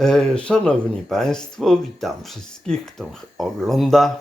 E, Szanowni Państwo, witam wszystkich, kto ogląda.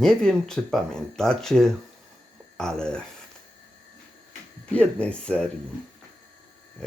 Nie wiem, czy pamiętacie, ale w jednej serii e,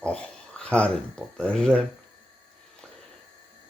o Harrym Potterze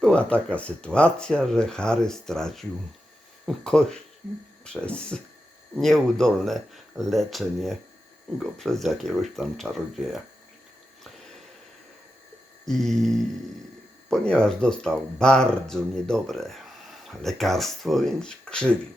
była taka sytuacja, że Harry stracił kości przez nieudolne leczenie go przez jakiegoś tam czarodzieja. I ponieważ dostał bardzo niedobre lekarstwo, więc krzywił.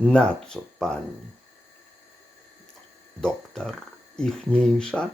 Na co pani doktor ichniejsza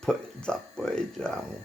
po- zapowiedziała mu.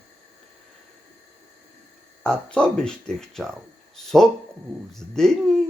A co byś ty chciał? Soku z dyni?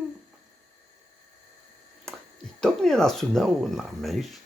I to mnie nasunęło na myśl,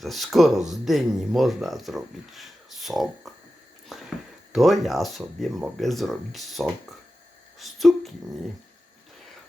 że skoro z dyni można zrobić sok, to ja sobie mogę zrobić sok z cukinii.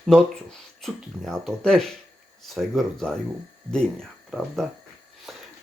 No cóż, cukinia to też swego rodzaju dynia, prawda?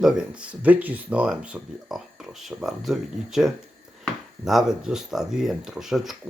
No więc wycisnąłem sobie, o proszę bardzo, widzicie, nawet zostawiłem troszeczkę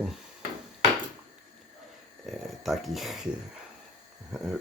e, takich e, e,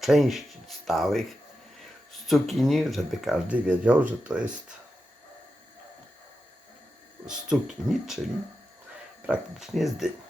części stałych z cukinii, żeby każdy wiedział, że to jest z cukinii, czyli praktycznie z dyni.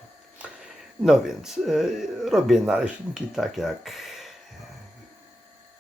No więc y, robię naleśniki tak jak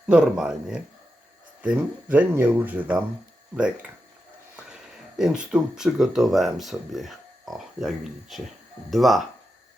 normalnie, z tym, że nie używam mleka. Więc tu przygotowałem sobie, o jak widzicie, dwa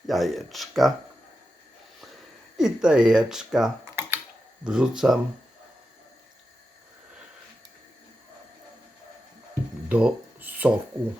jajeczka i te jajeczka wrzucam do soku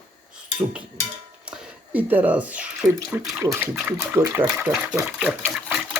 I teraz szybciutko, szybciutko, tak, tak, tak, tak,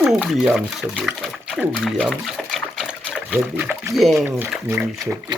ubijam sobie tak, ubijam, żeby pięknie mi się tu...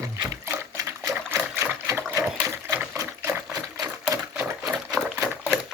O.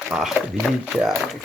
Ach, widzicie jak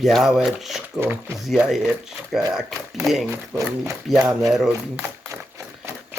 białeczko z jajeczka, jak piękną mi pianę robi.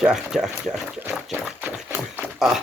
Ciach, ciach, ciach, ciach, ciach, ciach, ciach. A,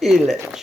i leci,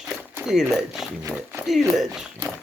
i lecimy, i lecimy.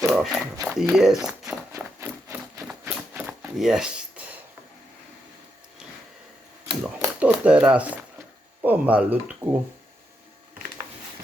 Proszę, jest, jest. No, to teraz pomalutku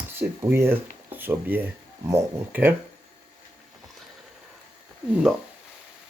sypuję sobie mąkę. No,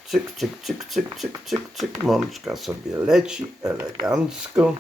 cyk, cyk, cyk, cyk, cyk, cyk, cyk, mączka sobie leci elegancko.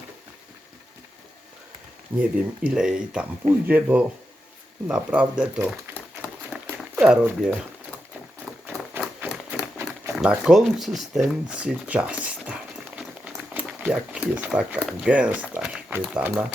Nie wiem ile jej tam pójdzie, bo naprawdę to ja robię na konsystencji ciasta. Jak jest taka gęsta śmietana,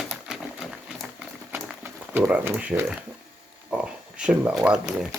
która mi się o, trzyma ładnie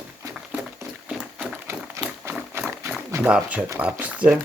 na czepaczce,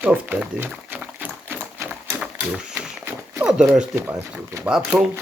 to wtedy już od reszty Państwo zobaczą.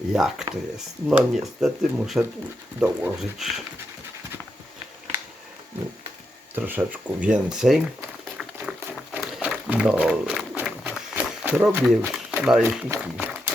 Jak to jest? No niestety muszę tu dołożyć troszeczkę więcej. No, robię już naleśniki.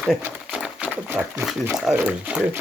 tak już jest całe życie.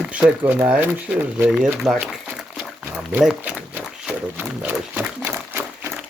I przekonałem się, że jednak na mleku, jak się robi naleśniki,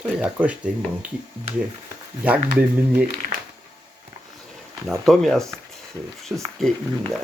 to jakoś tej mąki idzie jakby mniej. Natomiast wszystkie inne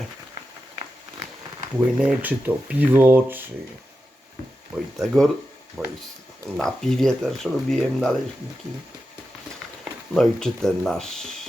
płyny, czy to piwo, czy bo i tego, bo i na piwie też robiłem naleśniki. No i czy ten nasz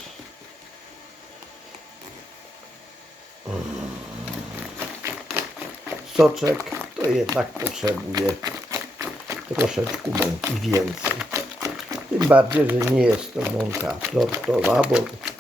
soczek, to jednak potrzebuje troszeczkę mąki więcej. Tym bardziej, że nie jest to mąka tortowa, bo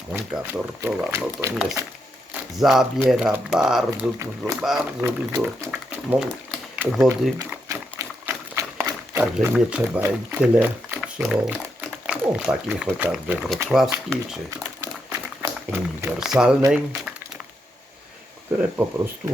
mąka tortowa, no to nie zabiera bardzo dużo, bardzo dużo wody. Także nie trzeba jej tyle, co o takiej chociażby wrocławskiej, czy uniwersalnej, które po prostu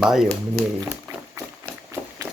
mają mniej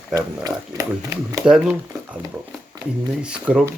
pewno jakiegoś glutenu albo innej skrobi.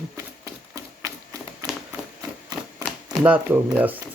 Natomiast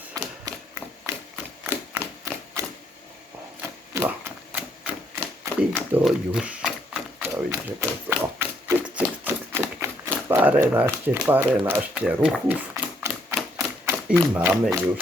no i to już to idzie bardzo o, cyk, cyk, cyk, cyk paręnaście, paręnaście ruchów i mamy już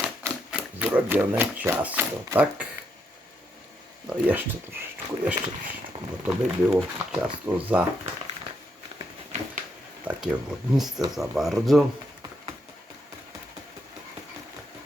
zrobione ciasto, tak? No jeszcze troszeczkę, jeszcze troszeczkę, bo to by było ciasto za takie wodniste za bardzo.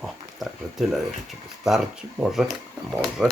O, także tyle jeszcze wystarczy, może, może.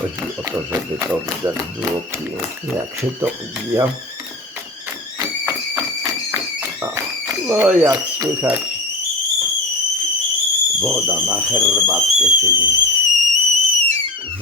Chodzi o to, żeby to widać było pięknie, jak się to ubija. No jak słychać, woda na herbatkę się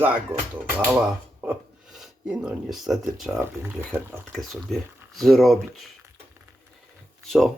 zagotowała. I no niestety trzeba będzie herbatkę sobie zrobić. Co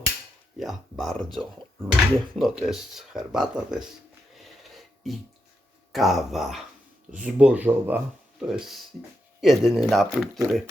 ja bardzo lubię. No to jest herbata, to jest i kawa zbożowa. To jest jedyny napój, który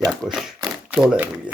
jakoś toleruję.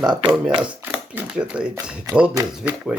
Natomiast picie tej wody zwykłej,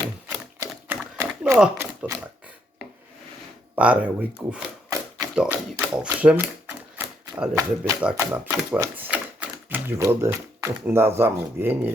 no to tak parę łyków to i owszem, ale żeby tak na przykład pić wodę na zamówienie,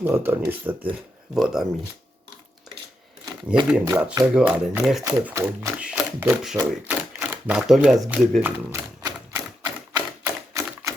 no to niestety woda mi nie wiem dlaczego, ale nie chce wchodzić do przełyku. Natomiast gdybym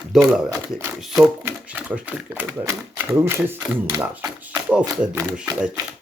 dolał jakiegoś soku czy coś takiego, to już jest inna rzecz. To wtedy już leci.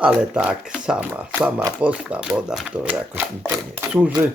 Ale tak, sama, sama postna woda to jakoś mi to nie służy.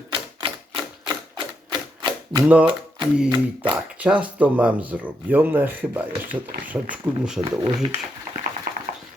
No i tak, ciasto mam zrobione, chyba jeszcze troszeczkę muszę dołożyć,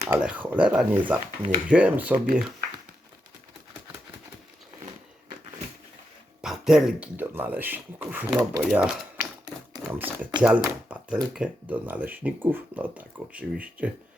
ale cholera nie, za, nie wziąłem sobie patelki do naleśników, no bo ja mam specjalną patelkę do naleśników, no tak oczywiście.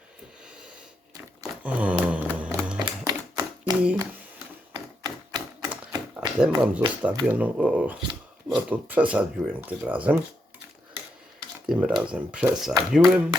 I a tę mam zostawioną. O, no to przesadziłem tym razem. Tym razem przesadziłem.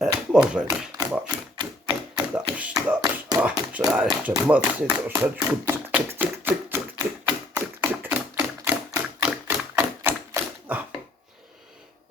E, może nie, może. Dobrze, dobrze. O, trzeba jeszcze mocniej troszeczkę. Cyk, cyk, cyk, cyk, cyk, cyk, cyk, cyk. O.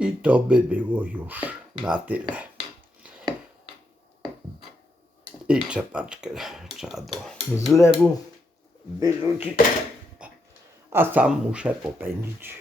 I to by było już na tyle. I czepaczkę trzeba do zlewu wyrzucić. A sam muszę popędzić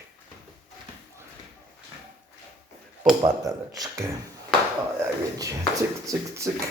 po pateleczkę. O, jak wiecie, cyk, cyk, cyk.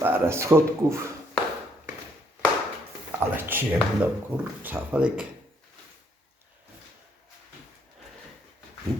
Parę schodków. Ale ciemno, kurcza, walek.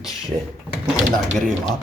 Się nie nagrywa.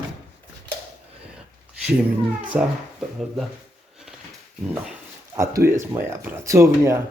Ciemnica, prawda? No, a tu jest moja pracownia.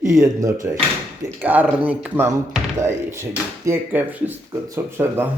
I jednocześnie piekarnik mam tutaj, czyli piekę, wszystko co trzeba.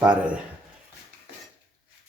Parę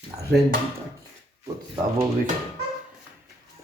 narzędzi takich podstawowych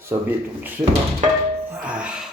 sobie tu trzymam. Ach.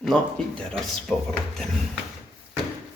No i teraz z powrotem.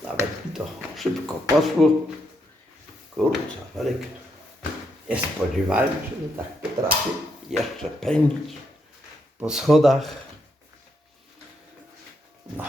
Nawet mi to szybko poszło. Kurczę, Felek. Nie spodziewałem się, że tak potrafię jeszcze pędzić po schodach. No.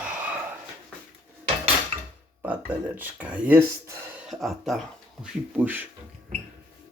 Pateleczka jest, a ta musi pójść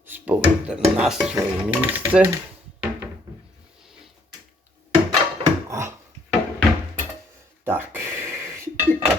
z powrotem na swoje miejsce. O. Tak.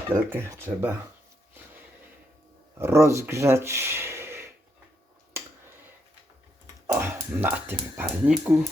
I patelkę trzeba rozgrzać o, na tym parniku,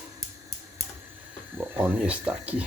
bo on jest taki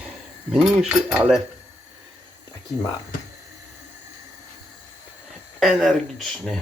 mniejszy, ale taki mały. Energiczny,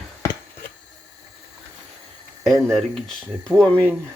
energiczny płomień.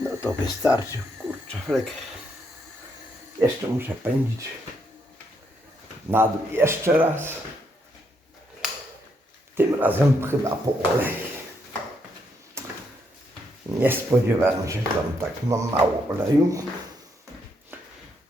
No to wystarczy. Kurczę, flek. Jeszcze muszę pędzić na dół jeszcze raz. Tym razem chyba po olej. Nie spodziewałem się, że tam tak mam mało oleju.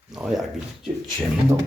No jak widzicie ciemno.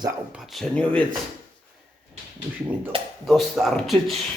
Zaopatrzeniowiec musi mi do, dostarczyć.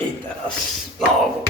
I teraz znowu.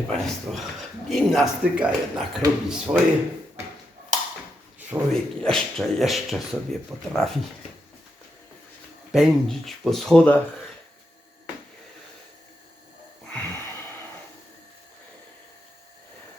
Ejcie Państwo, gimnastyka jednak robi swoje. Człowiek jeszcze, jeszcze sobie potrafi pędzić po schodach.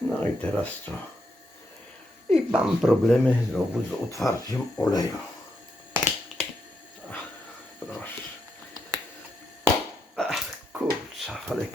No i teraz co? I mam problemy znowu z otwarciem oleju. Ach, proszę. Ach, kurczę, ale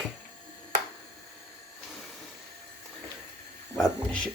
ładnie się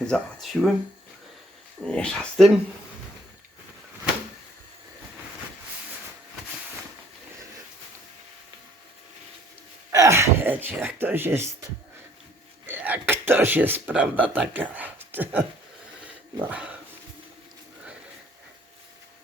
załatwiłem. Mniejsza z tym. Ach, wiecie, jak ktoś jest, jak ktoś jest, prawda, taka, no,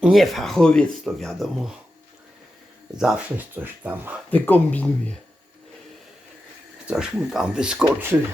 nie fachowiec, to wiadomo, zawsze coś tam wykombinuje. Coś mu tam wyskoczy.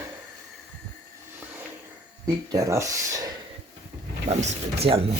I teraz mam specjalną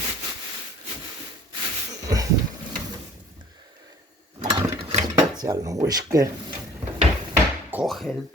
specjalną łyżkę kochel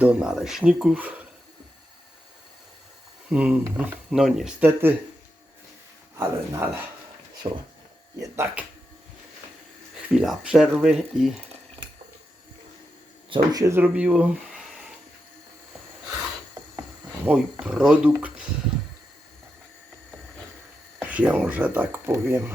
do naleśników. Mm, No niestety, ale na, są jednak chwila przerwy i co się zrobiło? Mój produkt się, że tak powiem,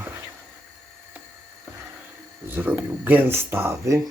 zrobił gęstawy,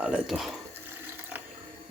ale to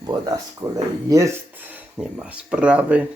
woda z kolei jest, nie ma sprawy,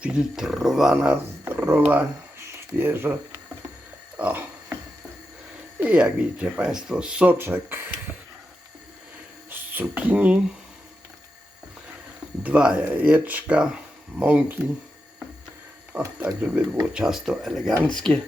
filtrowana, zdrowa, świeża. O. I jak widzicie Państwo, soczek z cukinii, dwa jajeczka, mąki, o, tak żeby było ciasto eleganckie.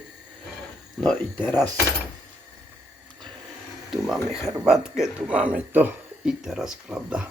No i teraz tu mamy herbatkę, tu mamy to i teraz, prawda,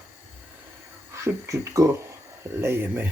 szybciutko lejemy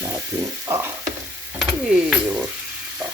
na tym, o, i już, o.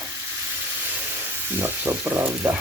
No co prawda,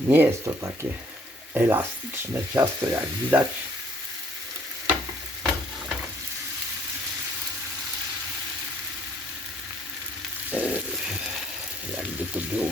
nie jest to takie elastyczne ciasto, jak widać. Jakby to było.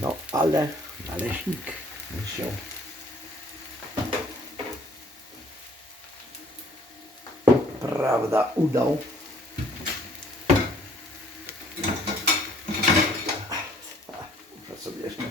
No ale naleśnik się prawda udał. Muszę sobie jeszcze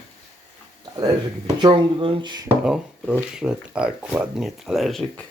talerzyk wyciągnąć. O, proszę, tak ładnie talerzyk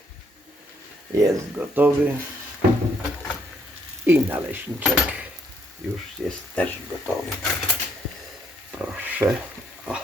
jest gotowy. I naleśniczek już jest też gotowy. Proszę. O.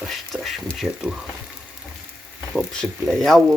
Coś, coś mi się tu poprzyklejało.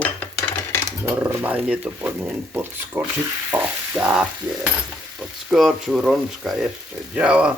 Normalnie to powinien podskoczyć. O, tak jest. Podskoczył, rączka jeszcze działa.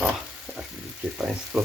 O, jak widzicie Państwo.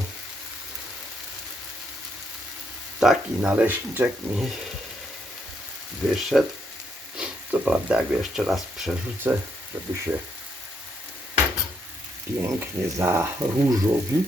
Taki naleśniczek mi wyszedł. To prawda, jak jeszcze raz przerzucę, żeby się pięknie zaróżowi.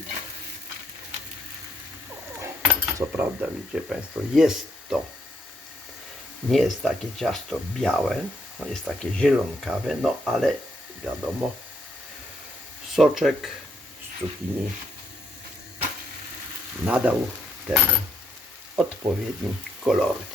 Co prawda, widzicie Państwo, jest to, nie jest takie ciasto białe, no jest takie zielonkawe, no ale wiadomo, soczek z cukinii nadał temu odpowiedni koloryt.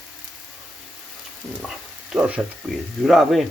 No, troszeczkę jest dziurawy,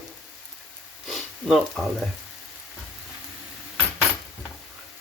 no ale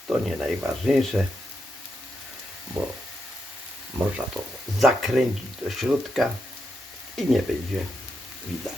to nie najważniejsze, bo można to zakręcić do środka i nie będzie widać.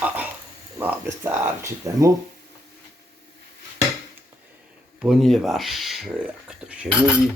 O, no wystarczy temu. ponieważ, jak to się mówi,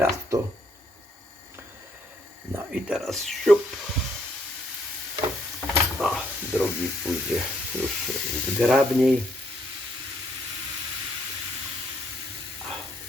ciasto. No i teraz siup. O, drugi pójdzie już zgrabniej.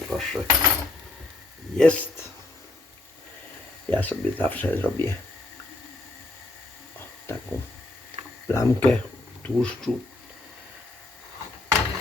Proszę. Jest. Ja sobie zawsze zrobię taką plamkę tłuszczu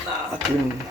na tym.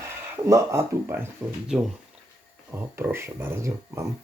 No a tu Państwo widzą. O, proszę bardzo, mam.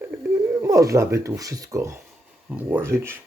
Yy, Można by tu wszystko włożyć.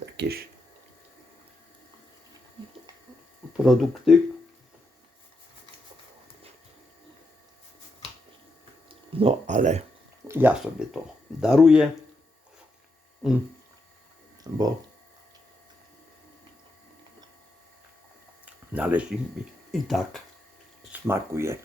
Jakieś produkty. No, ale ja sobie to daruję, Mm. bo należy mi i tak smakuje.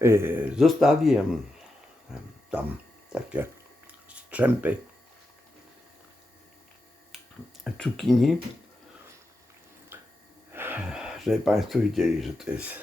Yy, Zostawiłem tam takie strzępy cukinii, żeby Państwo widzieli, że to jest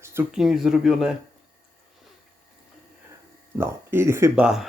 z cukinii zrobione. No i chyba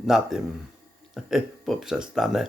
na tym poprzestanę,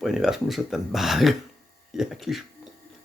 ponieważ muszę ten bag jakiś,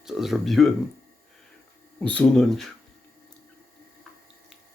co zrobiłem, usunąć.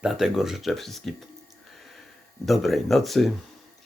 Dlatego życzę wszystkim dobrej nocy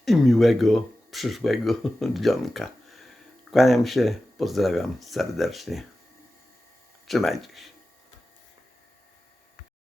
i miłego przyszłego dzionka. Kłaniam się, pozdrawiam serdecznie. Trzymajcie się.